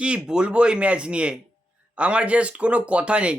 কি বলব এই ম্যাচ নিয়ে? আমার জাস্ট কোনো কথা নেই।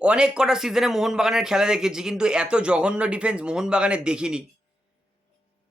অনেক কটা সিজনে মোহনবাগানের খেলা দেখেছি, কিন্তু এত জঘন্য ডিফেন্স মোহনবাগানে দেখিনি।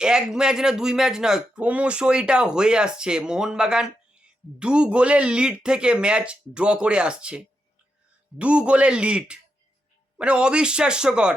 এক ম্যাচ না দুই ম্যাচ নয়, ক্রমশ এটা হয়ে আসছে। মোহনবাগান দু গোলের লিড থেকে ম্যাচ ড্র করে আসছে। দু গোলের লিড মানে অবিশ্বাস্যকর।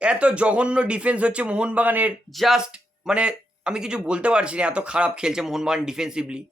এত জঘন্য ডিফেন্স হচ্ছে মোহনবাগানের। জাস্ট মানে আমি কিছু বলতে পারছি না, এত খারাপ খেলছে মোহনবাগান ডিফেন্সিভলি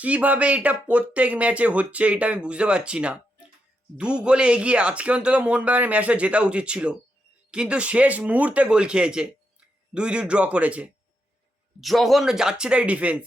কীভাবে এটা প্রত্যেক ম্যাচে হচ্ছে এটা আমি বুঝতে পারছি না। দু গোলে এগিয়ে আজকে অন্তত মোহনবাগানের ম্যাচটা জেতা উচিত ছিল। কিন্তু শেষ মুহূর্তে গোল খেয়েছে। দুই দুই ড্র করেছে। জঘন্য যাচ্ছে তাই ডিফেন্স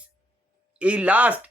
এই লাস্ট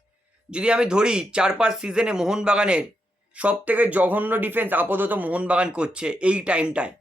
যদি আমি ধরি চার পাঁচ সিজনে মোহনবাগানের সব থেকে জঘন্য ডিফেন্স আপাতত মোহনবাগান করছে এই টাইমটায়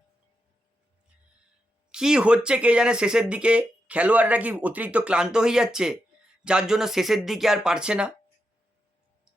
কি হচ্ছে কে জানে শেষের দিকে? খেলোয়াড়রা কি অতিরিক্ত ক্লান্ত হয়ে যাচ্ছে? যার জন্য শেষের দিকে আর পারছে না।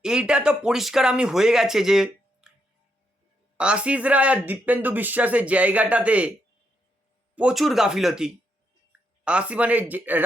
এইটা তো পরিষ্কার আমি হয়ে গেছে যে আশিস রায় আর দীপেন্দু বিশ্বাসের জায়গাটাতে প্রচুর গাফিলতি। আশি মানে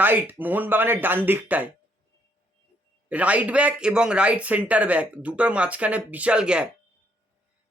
রাইট মোহনবাগানের ডান দিকটায়। রাইট ব্যাক এবং রাইট সেন্টার ব্যাক দুটোর মাঝখানে বিশাল গ্যাপ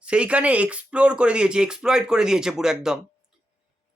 সেইখানে এক্সপ্লোর করে দিয়েছে এক্সপ্লয়েট করে দিয়েছে পুরো একদম।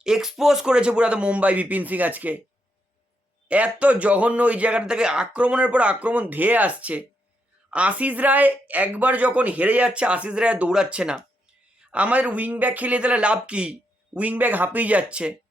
এক্সপোজ করেছে পুরো মুম্বাই বিপিন সিং আজকে। এত জঘন্য ওই জায়গাটা থেকে আক্রমণের পর আক্রমণ ধেয়ে আসছে। আশিস রায় একবার যখন হেরে যাচ্ছে, আশিস রায় দৌড়াচ্ছে না। আমাদের উইং ব্যাগ খেলে তাহলে লাভ কি? উইং ব্যাগ হাঁপিয়ে যাচ্ছে।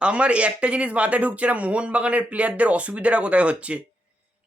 আমার একটা জিনিস মাথায় ঢুকছে না, মোহনবাগানের প্লেয়ারদের অসুবিধাটা কোথায় হচ্ছে?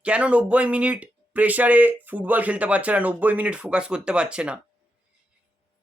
কেন নব্বই মিনিট প্রেশারে ফুটবল খেলতে পারছে না, নব্বই মিনিট ফোকাস করতে পারছে না?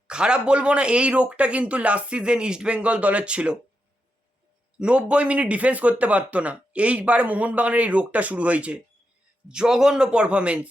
খারাপ বলব না, এই রোগটা কিন্তু লাস্ট সিজন ইস্টবেঙ্গল দলের ছিল। নব্বই মিনিট ডিফেন্স করতে পারতো না। এইবার মোহনবাগানের এই রোগটা শুরু হয়েছে। জঘন্য পারফরমেন্স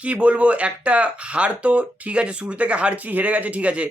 কি বলব, একটা হার তো ঠিক আছে, শুরু থেকে হারছি, হেরে গেছে, ঠিক আছে।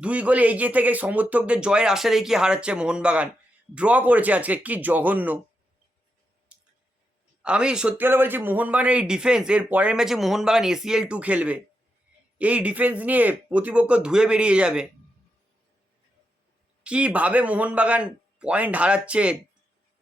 দুই গোলে এগিয়ে থেকে সমর্থকদের জয়ের আশা দেখিয়ে হারাচ্ছে মোহনবাগান। ড্র করেছে আজকে, কি জঘন্য। আমি সত্যি কথা বলছি, মোহনবাগানের এই ডিফেন্স এর পরের ম্যাচে মোহনবাগান এসিএল টু খেলবে। এই ডিফেন্স নিয়ে প্রতিপক্ষ ধুয়ে বেরিয়ে যাবে। কীভাবে মোহনবাগান পয়েন্ট হারাচ্ছে,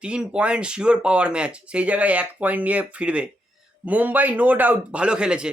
তিন পয়েন্ট শিওর পাওয়ার ম্যাচ সেই জায়গায় এক পয়েন্ট নিয়ে ফিরবে। মুম্বাই নো ডাউট ভালো খেলেছে,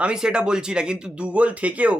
আমি সেটা বলছি না, কিন্তু দু গোল থেকেও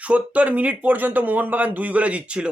সত্তর মিনিট পর্যন্ত মোহনবাগান দুই গোলে জিতছিল।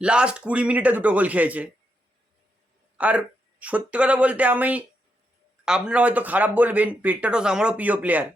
লাস্ট কুড়ি মিনিটে দুটো গোল খেয়েছে। আর সত্যি কথা বলতে আমি, আপনারা হয়তো খারাপ বলবেন পেট্টাটস আমারও প্রিয় প্লেয়ার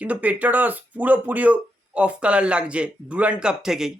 কিন্তু পেট্টাটস পুরোপুরি অফ কালার লাগছে ডুরান্ড কাপ থেকেই।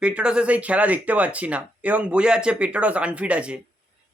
পেট্রাটসের সেই খেলা দেখতে পাচ্ছি না। এবং বোঝা যাচ্ছে পেট্রাটস আনফিট আছে।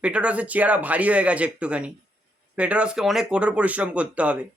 পেট্রাটসের চেহারা ভারী হয়ে গেছে একটুখানি। পেট্রাটসকে অনেক কঠোর পরিশ্রম করতে হবে।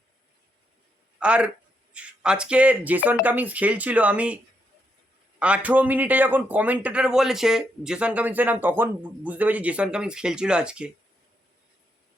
আর আজকে জেসন কামিংস খেলছিল, আমি আঠেরো মিনিটে যখন কমেন্টেটার বলেছে জেসন কামিংসের নাম, তখন বুঝতে পেরেছি জেসন কামিংস খেলছিল আজকে।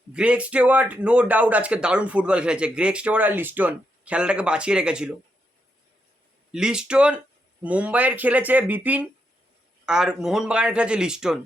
গ্রেক স্টেওয়ার্ট নো ডাউট আজকে দারুণ ফুটবল খেলেছে। গ্রেক স্টেওয়ার্ট আর লিস্টন খেলাটাকে বাঁচিয়ে রেখেছিল। লিস্টন মুম্বাইয়ের খেলেছে বিপিন আর মোহনবাগানের খেলেছে লিস্টন।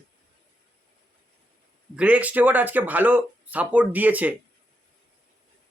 গ্রেক স্টেওয়ার্ট আজকে ভালো সাপোর্ট দিয়েছে।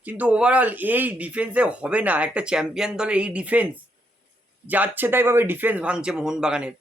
কিন্তু ওভারঅল এই ডিফেন্সে হবে না। একটা চ্যাম্পিয়ন দলের এই ডিফেন্স যাচ্ছে তাইভাবে ডিফেন্স ভাঙছে মোহনবাগানের।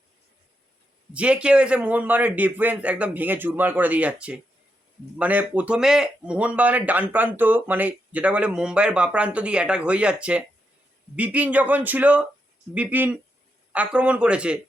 যে কেউ এসে মোহনবাগানের ডিফেন্স একদম ভেঙে চুরমার করে দিয়ে যাচ্ছে। মানে প্রথমে মোহনবাগানের ডান প্রান্ত মানে যেটা বলে মুম্বাইয়ের বাঁ প্রান্ত দিয়ে অ্যাটাক হয়ে যাচ্ছে। বিপিন যখন ছিল, বিপিন আক্রমণ করেছে।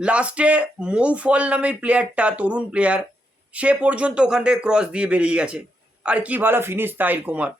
লাস্টে মৌফল নামে প্লেয়ারটা তরুণ প্লেয়ার সে পর্যন্ত ওখান থেকে ক্রস দিয়ে বেরিয়ে গেছে। আর কি ভালো ফিনিশ তাইল কুমার।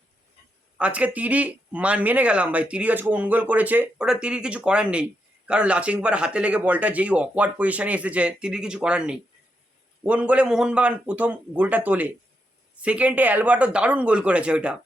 আজকে তিরি মান মেনে গেলাম ভাই। তিরি আজকে অনগোল করেছে। ওটা তিরির কিছু করার নেই। কারণ লাচিংবার হাতে লেগে বলটা যেই অকওয়ার্ড পজিশনে এসেছে, তিরির কিছু করার নেই। ওন গোলে মোহনবাগান প্রথম গোলটা তোলে। সেকেন্ডে অ্যালবার্টো দারুণ গোল করেছে ওইটা।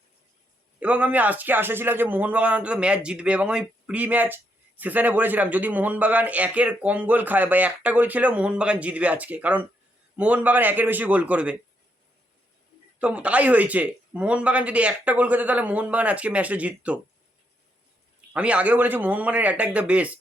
এবং আমি আজকে আশা ছিলাম যে মোহনবাগান অন্তত ম্যাচ জিতবে এবং আমি প্রি ম্যাচ সেশনে বলেছিলাম, যদি মোহনবাগান একের কম গোল খায় বা একটা গোল খেলেও মোহনবাগান জিতবে আজকে, কারণ মোহনবাগান একের বেশি গোল করবে। তো তাই হয়েছে। মোহনবাগান যদি একটা গোল খেতে, তাহলে মোহনবাগান আজকে ম্যাচটা জিততো। আমি আগেও বলেছি, মোহনবাগানের অ্যাটাক দ্য বেস্ট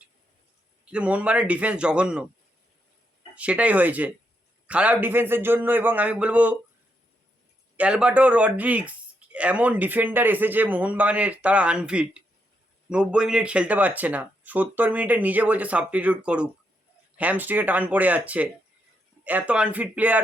কিন্তু মোহনবাগানের ডিফেন্স জঘন্য। সেটাই হয়েছে। খারাপ ডিফেন্সের জন্য এবং আমি বলব, অ্যালবার্টো রড্রিক্স এমন ডিফেন্ডার এসেছে, মোহনবাগানের তারা আনফিট নব্বই মিনিট খেলতে পারছে না। সত্তর মিনিটে নিজে বলছে সাবস্টিটিউট করুক। হ্যামস্ট্রিকে টান পড়ে যাচ্ছে। এত আনফিট প্লেয়ার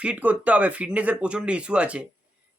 ফিট করতে হবে। ফিটনেসের প্রচণ্ড ইস্যু আছে।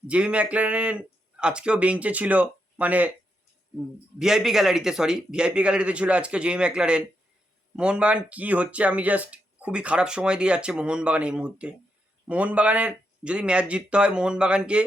জেবি ম্যাকলারেন আজকেও বেঞ্চে ছিল মানে ভিআইপি গ্যালারিতে সরি ভিআইপি গ্যালারিতে ছিল আজকে জেমি ম্যাকলারেন মোহনবাগান কি হচ্ছে আমি জাস্ট খুবই খারাপ সময় দিয়ে যাচ্ছে মোহনবাগান এই মুহূর্তে। মোহনবাগানের যদি ম্যাচ জিততে হয়, মোহনবাগানকে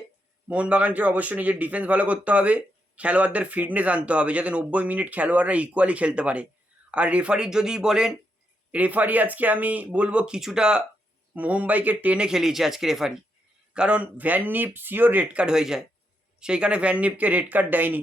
মোহনবাগানকে অবশ্যই নিজের ডিফেন্স ভালো করতে হবে। খেলোয়াড়দের ফিটনেস আনতে হবে যাতে নব্বই মিনিট খেলোয়াড়রা ইকুয়ালি খেলতে পারে। আর রেফারির যদি বলেন রেফারি আজকে আমি বলব কিছুটা মুম্বাইকে টেনে খেলিয়েছে আজকে রেফারি কারণ ভ্যাননিপ সিওর রেড কার্ড হয়ে যায়। সেইখানে ভ্যাননিপকে রেড কার্ড দেয়নি।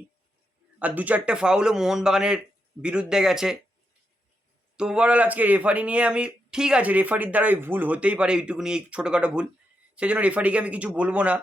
আর দু চারটে ফাউলও মোহনবাগানের বিরুদ্ধে গেছে। তো ওভারঅল আজকে রেফারি নিয়ে আমি, ঠিক আছে রেফারির দ্বারা ওই ভুল হতেই পারে এইটুকুনি এই ছোটোখাটো ভুল। সেই জন্য রেফারিকে আমি কিছু বলব না।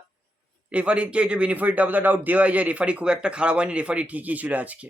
রেফারিকে যে বেনিফিট অফ দ্য ডাউট দেওয়াই যায় রেফারি খুব একটা খারাপ হয়নি, রেফারি ঠিকই ছিল আজকে।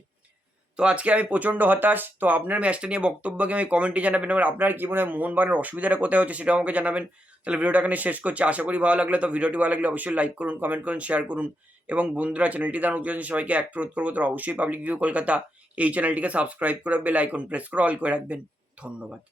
তো আজকে আমি প্রচণ্ড হতাশ, তো আপনার ম্যাচটা নিয়ে বক্তব্যকে আমি কমেন্টে জানাবেন, এবার আপনার কি মনে হয় মোহনবাগানের অসুবিধাটা কোথায় হচ্ছে সেটা আমাকে জানাবেন। তাহলে ভিডিওটা এখানে শেষ করছি, আশা করি ভালো লাগলে, তো ভিডিওটি ভালো লাগলে অবশ্যই লাইক করুন কমেন্ট করুন শেয়ার করুন, এবং বন্ধুরা চ্যানেলটি দান উদ্যোগ সবাইকে এক অনুরোধ করব, তো অবশ্যই পাবলিক ভিউ কলকাতা, এই চ্যানেলটিকে সাবস্ক্রাইব করে বেল আইকন প্রেস করে অল করে রাখবেন। ধন্যবাদ।